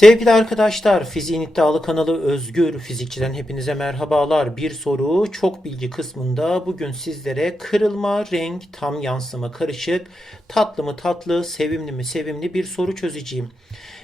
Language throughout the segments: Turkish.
Sevgili arkadaşlar, Fiziğin İddialı kanalı Özgür Fizikçiden hepinize merhabalar. Bir soru çok bilgi kısmında bugün sizlere kırılma, renk, tam yansıma karışık, tatlı mı tatlı, sevimli mi sevimli bir soru çözeceğim.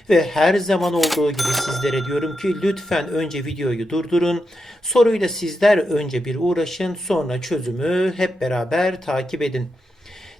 Ve her zaman olduğu gibi sizlere diyorum ki lütfen önce videoyu durdurun. Soruyla sizler önce bir uğraşın, sonra çözümü hep beraber takip edin.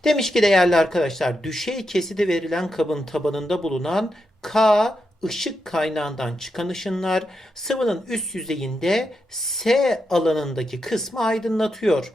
Demiş ki değerli arkadaşlar düşey kesidi verilen kabın tabanında bulunan K ışık kaynağından çıkan ışınlar sıvının üst yüzeyinde S alanındaki kısmı aydınlatıyor.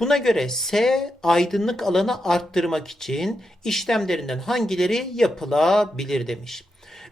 Buna göre S aydınlık alanı arttırmak için işlemlerinden hangileri yapılabilir demiş.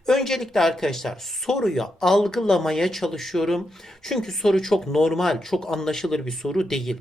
Öncelikle arkadaşlar soruyu algılamaya çalışıyorum. Çünkü soru çok normal, çok anlaşılır bir soru değil.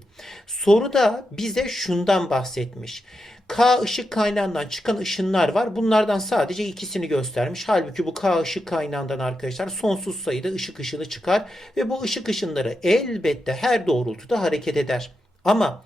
Soruda bize şundan bahsetmiş. K ışık kaynağından çıkan ışınlar var. Bunlardan sadece ikisini göstermiş. Halbuki bu K ışık kaynağından arkadaşlar sonsuz sayıda ışık ışını çıkar ve bu ışık ışınları elbette her doğrultuda hareket eder. Ama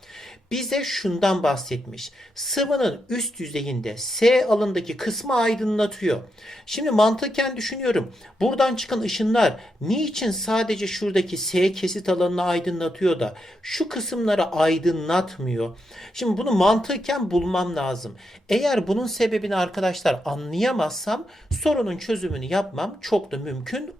bize şundan bahsetmiş. Sıvının üst yüzeyinde S alındaki kısmı aydınlatıyor. Şimdi mantıken düşünüyorum. Buradan çıkan ışınlar niçin sadece şuradaki S kesit alanını aydınlatıyor da şu kısımları aydınlatmıyor? Şimdi bunu mantıken bulmam lazım. Eğer bunun sebebini arkadaşlar anlayamazsam sorunun çözümünü yapmam çok da mümkün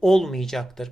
olmayacaktır.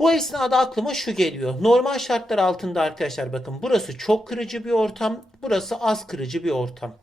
Bu esnada aklıma şu geliyor. Normal şartlar altında arkadaşlar bakın burası çok kırıcı bir ortam, burası az kırıcı bir ortam.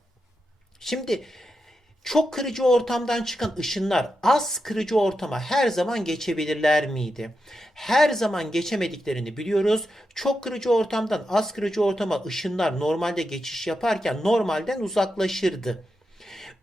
Şimdi çok kırıcı ortamdan çıkan ışınlar az kırıcı ortama her zaman geçebilirler miydi? Her zaman geçemediklerini biliyoruz. Çok kırıcı ortamdan az kırıcı ortama ışınlar normalde geçiş yaparken normalden uzaklaşırdı.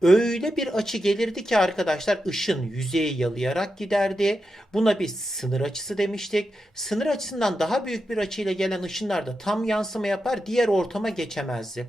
Öyle bir açı gelirdi ki arkadaşlar ışın yüzeyi yalayarak giderdi. Buna biz sınır açısı demiştik. Sınır açısından daha büyük bir açıyla gelen ışınlar da tam yansıma yapar diğer ortama geçemezdi.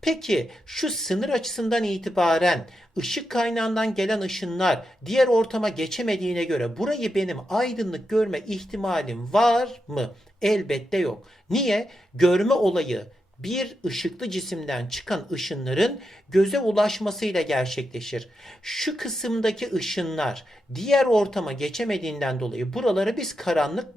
Peki şu sınır açısından itibaren ışık kaynağından gelen ışınlar diğer ortama geçemediğine göre burayı benim aydınlık görme ihtimalim var mı? Elbette yok. Niye? Görme olayı bir ışıklı cisimden çıkan ışınların göze ulaşmasıyla gerçekleşir. Şu kısımdaki ışınlar diğer ortama geçemediğinden dolayı buraları biz karanlık,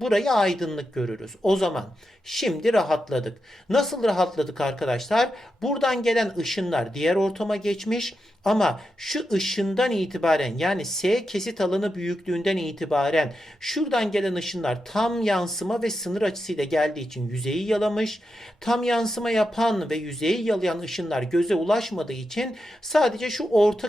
burayı aydınlık görürüz. O zaman şimdi rahatladık. Nasıl rahatladık arkadaşlar? Buradan gelen ışınlar diğer ortama geçmiş ama şu ışından itibaren yani S kesit alanı büyüklüğünden itibaren şuradan gelen ışınlar tam yansıma ve sınır açısıyla geldiği için yüzeyi yalamış. Tam yansıma yapan ve yüzeyi yalayan ışınlar göze ulaşmadığı için sadece şu orta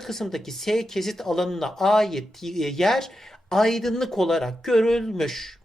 kısımdaki S kesit alanına ait yer aydınlık olarak görülmüş.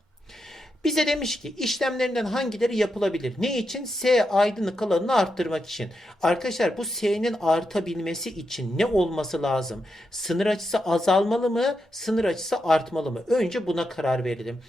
Bize demiş ki işlemlerinden hangileri yapılabilir? Ne için? S aydınlık alanını arttırmak için. Arkadaşlar bu S'nin artabilmesi için ne olması lazım? Sınır açısı azalmalı mı? Sınır açısı artmalı mı? Önce buna karar verelim.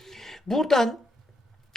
Buradan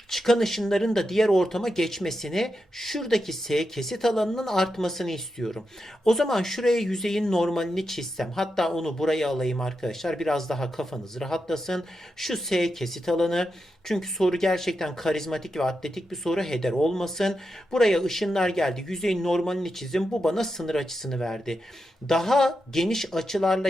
çıkan ışınların da diğer ortama geçmesini, şuradaki S kesit alanının artmasını istiyorum. O zaman şuraya yüzeyin normalini çizsem, hatta onu buraya alayım arkadaşlar. Biraz daha kafanız rahatlasın. Şu S kesit alanı, çünkü soru gerçekten karizmatik ve atletik bir soru heder olmasın. Buraya ışınlar geldi. Yüzeyin normalini çizim. Bu bana sınır açısını verdi. Daha geniş açılarla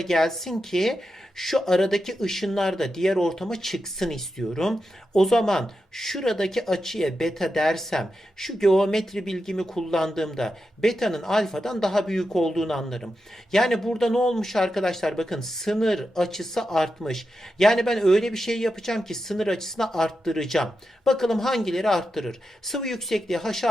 gelsin ki şu aradaki ışınlar da diğer ortama çıksın istiyorum. O zaman şuradaki açıya beta dersem şu geometri bilgimi kullandığımda beta'nın alfadan daha büyük olduğunu anlarım. Yani burada ne olmuş arkadaşlar bakın sınır açısı artmış. Yani ben öyle bir şey yapacağım ki sınır açısını arttıracağım. Bakalım hangileri arttırır. Sıvı yüksekliği H'ı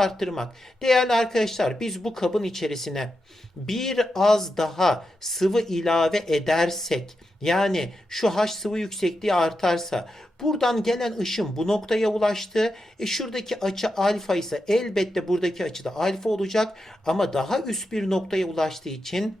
arttırmak. Değerli arkadaşlar biz bu kabın içerisine bir az daha sıvı ilave edersek yani şu H sıvı yüksekliği artarsa buradan gelen ışın bu noktaya ulaştı. E şuradaki açı alfa ise elbette buradaki açı da alfa olacak ama daha üst bir noktaya ulaştığı için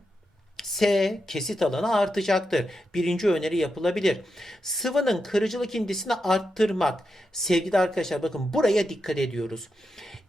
S kesit alanı artacaktır. Birinci öneri yapılabilir. Sıvının kırıcılık indisini arttırmak. Sevgili arkadaşlar bakın buraya dikkat ediyoruz.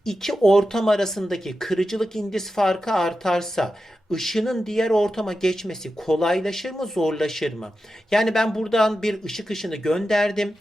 İki ortam arasındaki kırıcılık indis farkı artarsa ışının diğer ortama geçmesi kolaylaşır mı zorlaşır mı? Yani ben buradan bir ışık ışını gönderdim.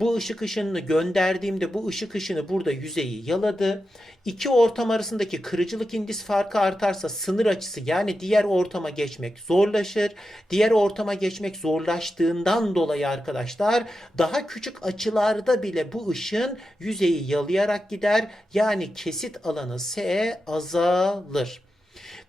Bu ışık ışınını gönderdiğimde bu ışık ışını burada yüzeyi yaladı. İki ortam arasındaki kırıcılık indis farkı artarsa sınır açısı yani diğer ortama geçmek zorlaşır. Diğer ortama geçmek zorlaştığından dolayı arkadaşlar daha küçük açılarda bile bu ışın yüzeyi yalayarak gider. Yani kesit alanı S azalır.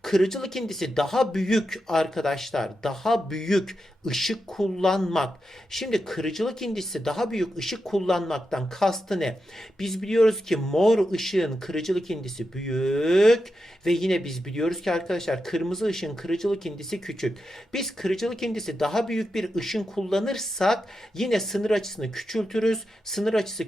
Kırıcılık indisi daha büyük arkadaşlar. Daha büyük ışık kullanmak. Şimdi kırıcılık indisi daha büyük ışık kullanmaktan kastı ne? Biz biliyoruz ki mor ışığın kırıcılık indisi büyük ve yine biz biliyoruz ki arkadaşlar kırmızı ışığın kırıcılık indisi küçük. Biz kırıcılık indisi daha büyük bir ışın kullanırsak yine sınır açısını küçültürüz. Sınır açısı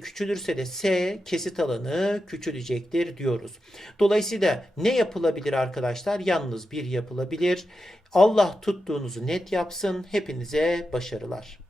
küçülürse de S kesit alanı küçülecektir diyoruz. Dolayısıyla ne yapılabilir arkadaşlar? Yalnız bir yapılabilir. Allah tuttuğunuzu net yapsın. Hepinize başarılar.